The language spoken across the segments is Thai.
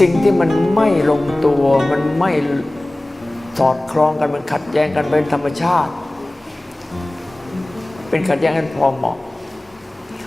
สิ่งที่มันไม่ลงตัวมันไม่สอดคล้องกันมันขัดแย้งกันเป็นธรรมชาติ เป็นขัดแย้งกันพอเหมาะ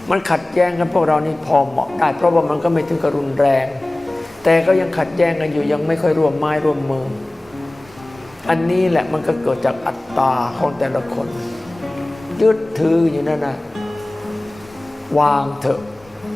มันขัดแย้งกันพวกเรานี่พอเหมาะได้ เพราะว่ามันก็ไม่ถึงกับรุนแรง แต่ก็ยังขัดแย้งกันอยู่ยังไม่ค่อยร่วมไม้ร่วมมือ อันนี้แหละมันก็เกิดจากอัตตาของแต่ละคน ยึดถืออยู่นั่นนะวางเถอะ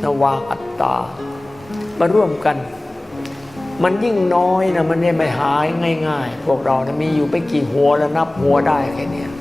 นะวางอัตตามาร่วมกัน มันยิ่งน้อยนะมันเนี่ยไม่หายง่าย ๆ พวกเรานะมีอยู่ไม่กี่หัวแล้วนับหัวได้แค่เนี้ย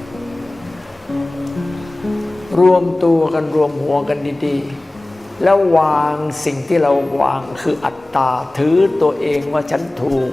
รวมตัวกันรวมหัวกันดีๆ แล้ววางสิ่งที่เราวางคืออัตตาถือตัวเองว่าฉันถูก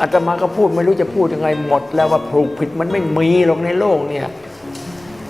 อาตมาก็พูดไม่รู้จะพูดยังไงหมด แล้วว่าถูกผิดมันไม่มีหรอกในโลกเนี่ย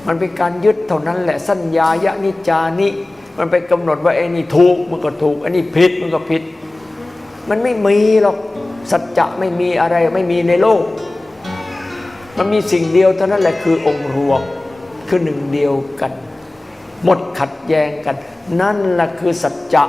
มันเป็นการยึดเท่านั้นแหละสัญญายะนิจานิ มันไปกำหนดว่าไอ้นี่ถูกมันก็ถูกไอ้นี่ผิดมันก็ผิด มันไม่มีหรอกสัจจะไม่มีอะไรไม่มีในโลก มันมีสิ่งเดียวเท่านั้นแหละคือองค์รวมคือหนึ่งเดียวกัน หมดขัดแย้งกัน นั่นแหละคือสัจจะ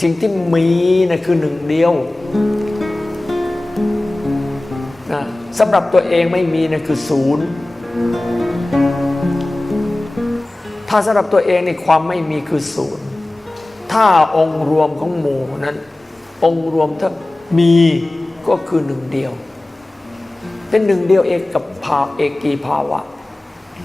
สิ่งที่มีนะคือหนึ่งเดียวนะสำหรับตัวเองไม่มีนะคือศูนย์ถ้าสำหรับตัวเองในความไม่มีคือศูนย์ถ้าองค์รวมของหมู่นั้น องค์รวมถ้ามีก็คือหนึ่งเดียว เป็นหนึ่งเดียวเอกกับภาเอกีภาวะ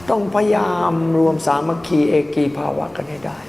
ต้องพยายามรวมสามัคคีเอกีภาวะกันให้ได้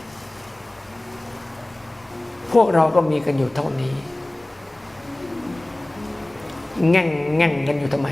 พวกเราก็มีกันอยู่เท่านี้ แง่งแง่งกันอยู่ทำไม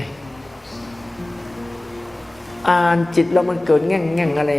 อ่านจิตแล้วมันเกิดแง่งแง่งอะไร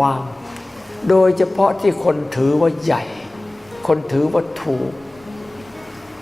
วาง โดยเฉพาะที่คนถือว่าใหญ่ คนถือว่าถูก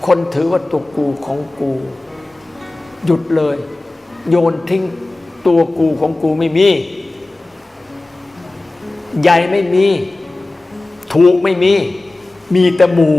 คนถือว่าตัวกูของกู หยุดเลย โยนทิ้งตัวกูของกูไม่มี ใหญ่ไม่มี ถูกไม่มี มีแต่หมู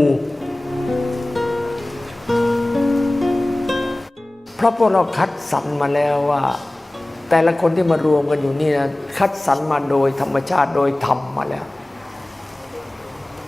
เพราะพวกเราคัดสรรมาแล้วว่า แต่ละคนที่มารวมกันอยู่นี่นะคัดสรรมาโดยธรรมชาติโดยธรรมมาแล้ว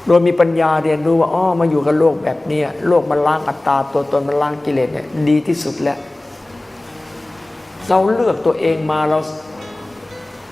โดยมีปัญญาเรียนรู้ว่าอ๋อมาอยู่กับโลกแบบนี้โลกมันล้างอัตตาตัวตนมันล้างกิเลสเนี่ยดีที่สุดแล้ว เราเลือกตัวเองมาเรา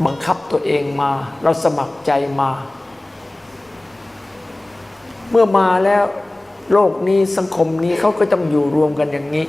บังคับตัวเองมา เราสมัครใจมา เมื่อมาแล้วโลกนี้สังคมนี้เขาก็ต้องอยู่รวมกันอย่างนี้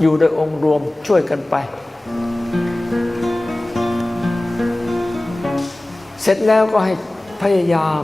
อยู่โดยองค์รวมช่วยกันไป เสร็จแล้วก็ให้พยายาม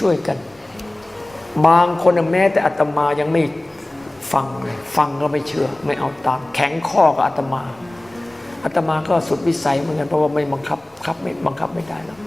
ช่วยกัน บางคนแม้แต่อาตมายังไม่ฟังเลยฟังก็ไม่เชื่อ ไม่เอาตาม แข็งข้อกับอาตมาอาตมาก็สุดวิสัยเหมือนกันเพราะว่าไม่บังคับคับไม่บังคับไม่ได้แล้ว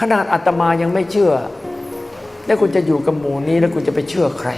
ขนาดอาตมายังไม่เชื่อ แล้วคุณจะอยู่กับหมู่นี้แล้วคุณจะไปเชื่อใคร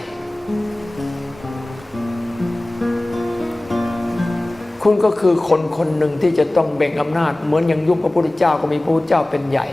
คุณก็คือคนคนหนึ่งที่จะต้องแบ่งอำนาจ เหมือนอย่างยุคพระพุทธเจ้าก็มีพระพุทธเจ้าเป็นใหญ่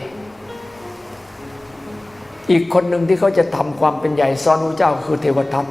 อีกคนหนึ่งที่เขาจะทำความเป็นใหญ่ซ้อนพระเจ้าคือเทวทัต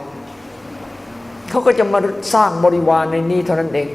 เขาก็จะมาสร้างบริวารในนี้เท่านั้นเอง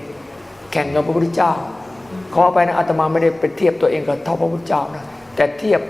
แข่งกับพระพุทธเจ้า ขอไปนะอาตมาไม่ได้ไปเทียบตัวเองกับเท่าพระพุทธเจ้านะแต่เทียบ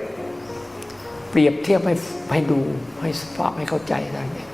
เปรียบเทียบให้ให้ดูให้ฟังให้เข้าใจนั่นเอง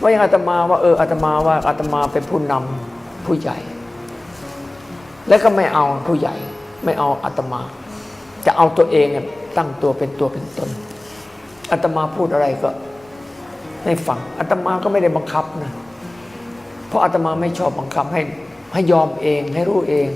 ว่าอย่างอาตมาว่าเอออาตมาว่าอาตมาเป็นผู้นำผู้ใหญ่ แล้วก็ไม่เอาผู้ใหญ่ ไม่เอาอาตมา จะเอาตัวเองเนี่ยตั้งตัวเป็นตัวเป็นตน อาตมาพูดอะไรก็ให้ฟังอาตมาก็ไม่ได้บังคับนะ เพราะอาตมาไม่ชอบบังคับให้ให้ยอมเองให้รู้เอง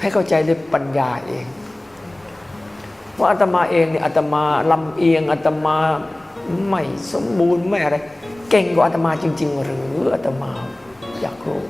ให้เข้าใจด้วยปัญญาเอง ว่าอาตมาเองเนี่ยอาตมาลำเอียงอาตมาไม่สมบูรณ์ไม่อะไร เก่งกว่าอาตมาจริง ๆ หรืออาตมาอยากรู้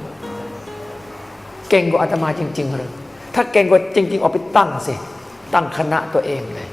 เก่งกว่าอาตมาจริง ๆ หรือ ถ้าเก่งกว่าจริงๆเอาไปตั้งสิตั้งคณะตัวเองเลย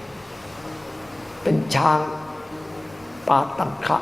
เป็นช้าง ปาตังคะ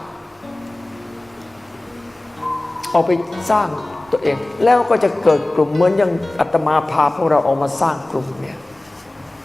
เอาไปสร้างตัวเอง แล้วก็จะเกิดกลุ่มเหมือนอย่างอาตมาพาพวกเราออกมาสร้างกลุ่มเนี่ย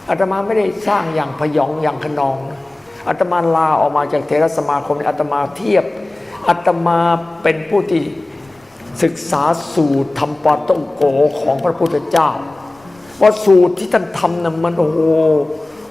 อาตมาไม่ได้สร้างอย่างพยองอย่างขนองอาตมาลาออกมาจากเทรสมาคมอาตมาเทียบอาตมาเป็นผู้ที่ศึกษาสูตรทำปาต้องโกของพระพุทธเจ้า ว่าสูตรที่ท่านทำนั้นมันโอ้โห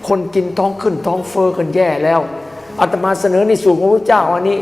คนกินท้องขึ้นท้องเฟ้อกันแย่แล้ว อาตมาเสนอในสูตรของพระพุทธเจ้าอันนี้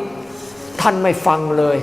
ท่านไม่ฟังเลย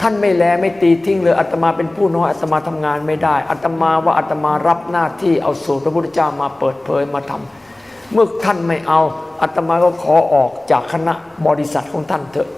ท่านไม่แลไม่ตีทิ้งเลยอาตมาเป็นผู้น้อยอาตมาทำงานไม่ได้อาตมาว่าอาตมารับหน้าที่เอาสูตรพระพุทธเจ้ามาเปิดเผยมาทำเมื่อท่านไม่เอาอาตมาก็ขอออกจากคณะบริษัทของท่านเถอะ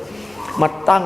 มาตั้ง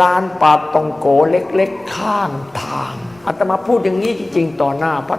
ร้านปาตองโกเล็กๆข้างทางอาตมาพูดอย่างนี้จริง ๆ ต่อหน้าพระ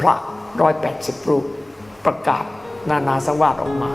พระร้อยแปดสิบรูปประกาศ นานาสังวาสออกมา